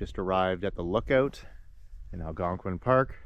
just arrived at the lookout in Algonquin Park.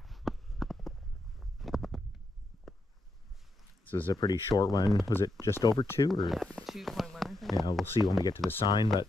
This is a pretty short one. Was it just over two or? Yeah, 2.1 I think. Yeah, we'll see when we get to the sign, but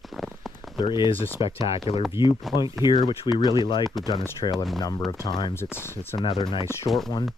there is a spectacular viewpoint here, which we really like. We've done this trail a number of times. It's it's another nice short one.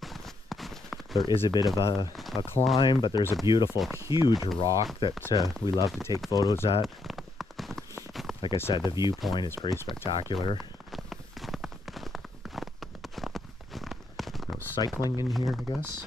There is a bit of a, a climb, but there's a beautiful, huge rock that uh, we love to take photos at. Like I said, the viewpoint is pretty spectacular. No cycling in here, I guess.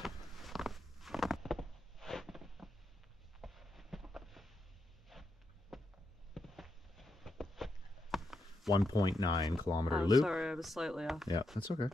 One point nine kilometer Oh, loop. sorry, I was slightly off. Yeah, that's okay.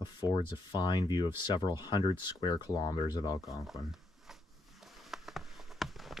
Affords a fine view of several hundred square kilometers of Algonquin.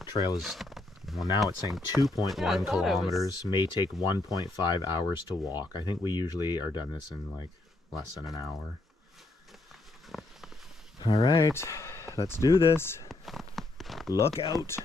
Trail is, well, now it's saying 2.1 Yeah, it was- kilometers, may take 1.5 hours to walk. I think we usually are done this in like less than an hour. All right, let's do this. Look out.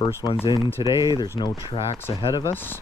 First one's in today. There's no tracks ahead of us.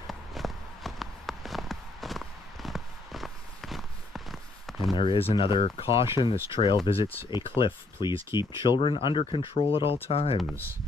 And there is another caution. This trail visits a cliff. Please keep children under control at all times.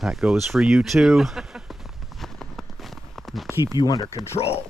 That goes for you too. keep you under control.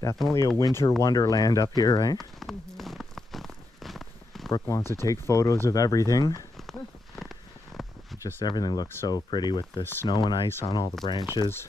Definitely a winter wonderland up here, eh? Brooke wants to take photos of everything. Just everything looks so pretty with the snow and ice on all the branches.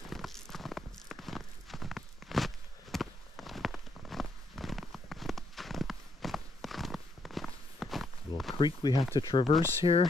Little creek we have to traverse here.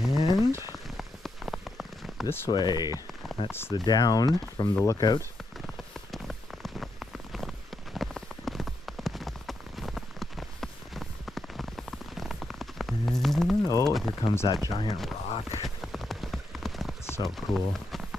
And this way. That's the down from the lookout. And oh, here comes that giant rock. It's so cool.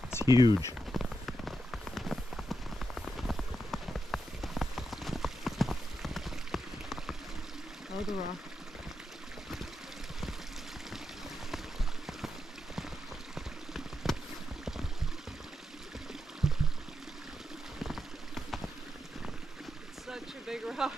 It's huge. Big rock.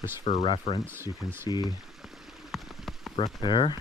Just for reference, you can see Brooke there.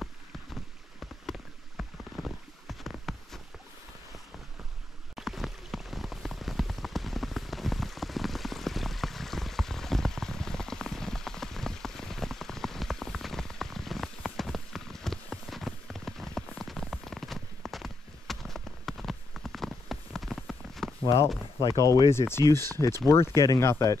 Well, like always, it's use it's worth getting up at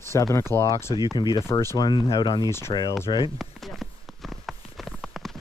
seven o'clock so you can be the first one out on these trails, right? Yep.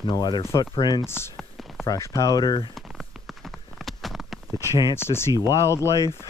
No other footprints, fresh powder, the chance to see wildlife,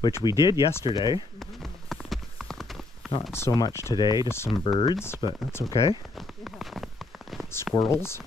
which we did yesterday. Mm-hmm. Not so much today, just some birds, but that's okay. Yeah. Squirrels.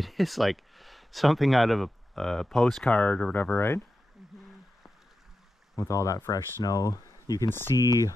It is like something out of a, a postcard or whatever, right? Mm-hmm. With all that fresh snow, you can see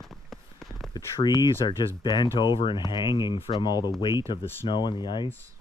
the trees are just bent over and hanging from all the weight of the snow and the ice.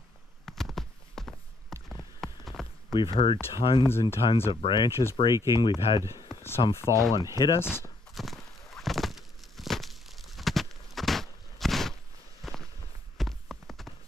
We've heard tons and tons of branches breaking. We've had some fall and hit us.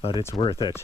but it's worth it.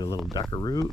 A little duckaroo.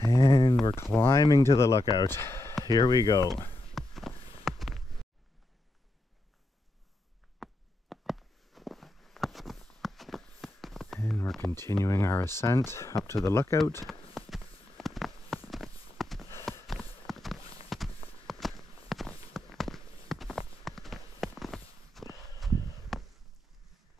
And we're climbing to the lookout. Here we go. And we're continuing our ascent up to the lookout.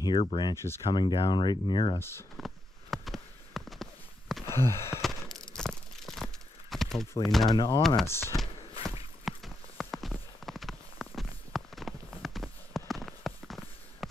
Hear branches coming down right near us. Hopefully none on us.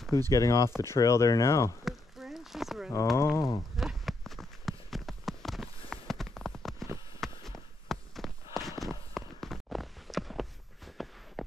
Who's getting off the trail there now? The branches were in Oh.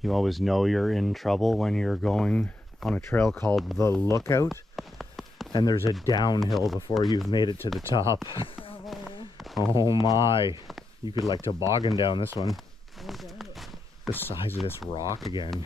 You always know you're in trouble when you're going on a trail called the Lookout, and there's a downhill before you've made it to the top. Oh, Oh my. You could like toboggan down this one. It. The size of this rock again.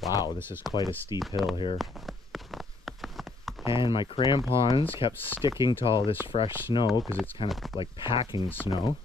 Wow, this is quite a steep hill here. And my crampons kept sticking to all this fresh snow because it's kind of like packing snow.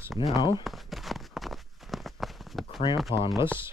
So now I'm cramponless.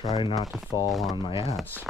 Try not to fall on my ass.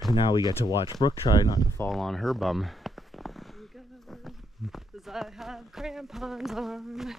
And now we get to watch Brooke try not to fall on her bum. Cause I have crampons on.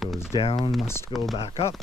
Goes down, must go back up.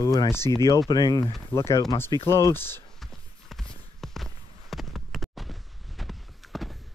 Oh, and I see the opening. Lookout must be close.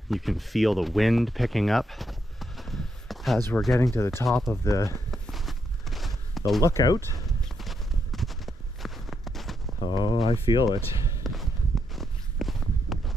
You can feel the wind picking up as we're getting to the top of the the lookout. Oh, I feel it.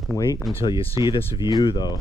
Wait until you see this view though.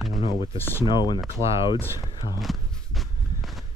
I don't know with the snow and the clouds how,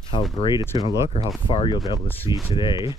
how great it's going to look or how far you'll be able to see today.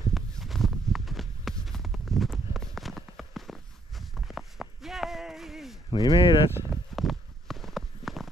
Yay! We made it.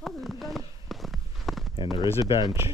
Oh, there's a bench. And there is a bench.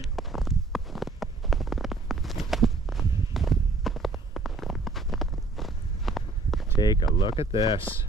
Take a look at this.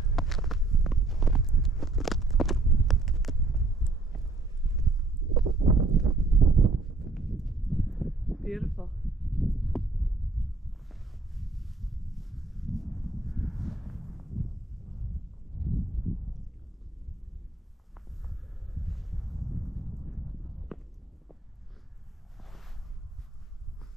Beautiful.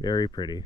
Very pretty.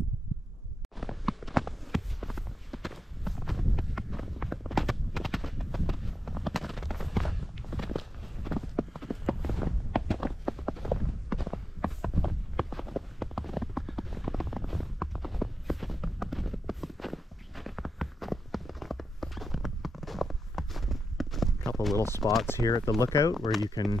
Little spots here at the lookout where you can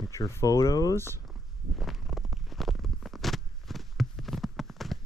get your photos.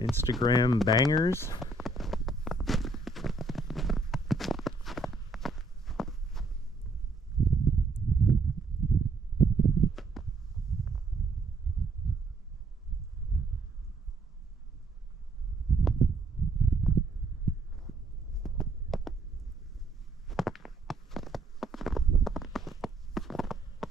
Instagram bangers.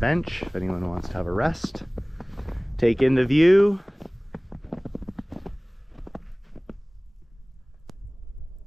bench if anyone wants to have a rest. Take in the view.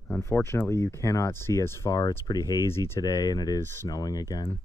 Unfortunately, you cannot see as far. It's pretty hazy today and it is snowing again.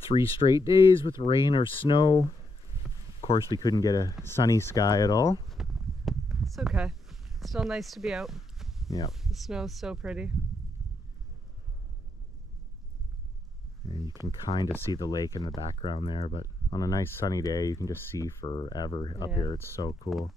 Three straight days with rain or snow. Of course, we couldn't get a sunny sky at all. It's okay. It's still nice to be out. Yeah. The snow's so pretty. And you can kind of see the lake in the background there, but on a nice sunny day, you can just see forever up here. It's so cool.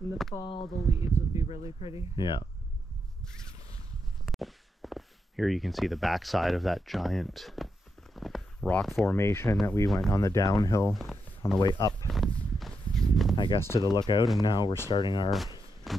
In the fall, the leaves would be really pretty. Yeah. Here you can see the backside of that giant rock formation that we went on the downhill on the way up, I guess, to the lookout. And now we're starting our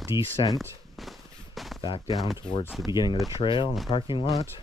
descent back down towards the beginning of the trail in the parking lot.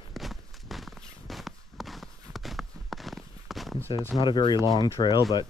Said it's not a very long trail, but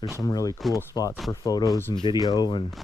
there's some really cool spots for photos and video and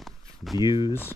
views.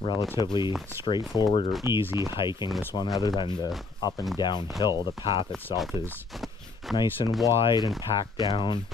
Relatively straightforward or easy hiking this one, other than the up and down hill. The path itself is nice and wide and packed down.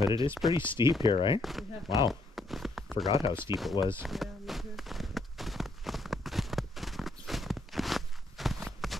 But it is pretty steep here, right? Yeah. Wow. Forgot how steep it was. Yeah, me too.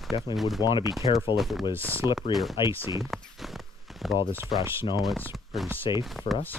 Definitely would want to be careful if it was slippery or icy. With all this fresh snow, it's pretty safe for us.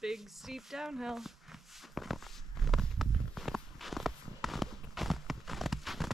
Big steep downhill.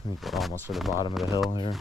I think we're almost to the bottom of the hill here.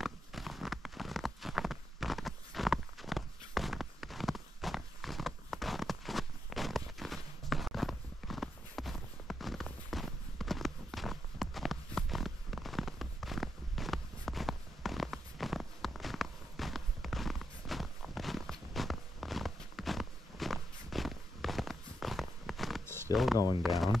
Still going down.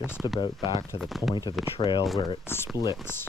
We're just about back to the point of the trail where it splits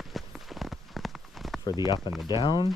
for the up and the down.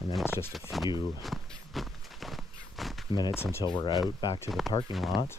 And then it's just a few minutes until we're out back to the parking lot.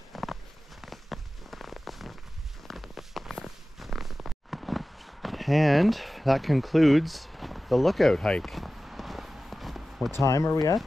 And that concludes the lookout hike. What time are we at?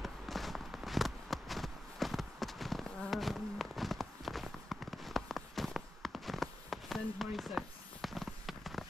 1026.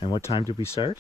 And what time did we start?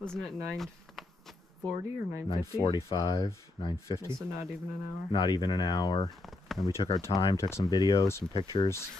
Wasn't it 940 or 950? 9:45, 9:50. So not even an hour. Not even an hour. And we took our time, took some videos, some pictures.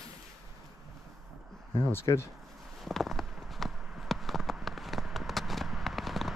Yeah, it was good.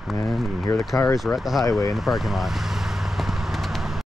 And you can hear the cars. We're at the highway in the parking lot.